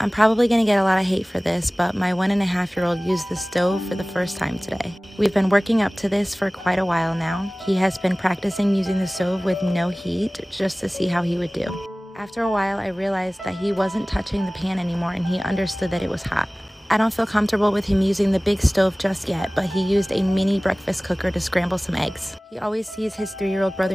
I'm probably gonna get a lot of hate for this, but my one and a half year old used the stove for the first time today. We've been working up to this for quite a while now. He has been practicing using the stove with no heat just to see how he would do. After a while, I realized that he wasn't touching the pan anymore and he understood that it was hot. I don't feel comfortable with him using the big stove just yet, but he used a mini breakfast cooker to scramble some eggs. He always sees his three year old brother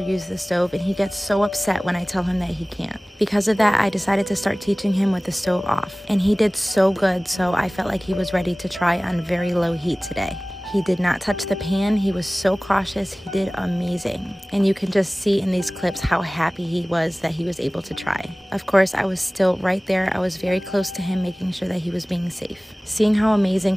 use the stove and he gets so upset when I tell him that he can't. Because of that, I decided to start teaching him with the stove off. And he did so good, so I felt like he was ready to try on very low heat today. He did not touch the pan. He was so cautious. He did amazing. And you can just see in these clips how happy he was that he was able to try. Of course, I was still right there. I was very close to him, making sure that he was being safe. Seeing how amazing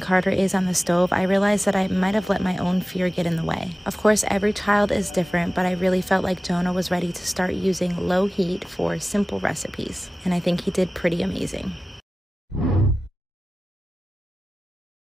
Carter is on the stove, I realized that I might have let my own fear get in the way. Of course, every child is different, but I really felt like Jonah was ready to start using low heat for simple recipes. And I think he did pretty amazing.